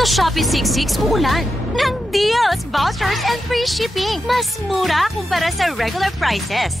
Sa Shopee 66 uulan ng deals, vouchers, and free shipping. Mas mura kumpara sa regular prices.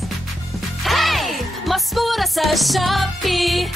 Hey! Mas mura sa Shopee.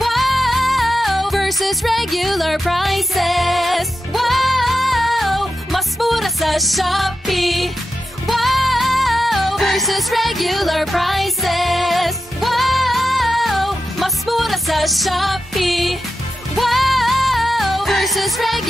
Wow! Versus regular prices. Wow! Mas mura sa Shopee. Wow! Versus regular prices. Wow! Mas mura sa Shopee.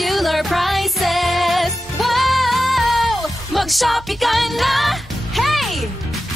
Wow! Versus regular prices. Wow! Mag-Shopee ka na! Hey!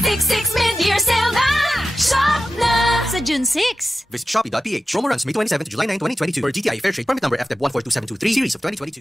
66 mid-year sale na! Shop na! Sa June 6. Visit Shopee.ph. Promo runs May 27 to July 9, 2022 for DTI Fair Trade Permit Number FTEB 142723 Series of 2022.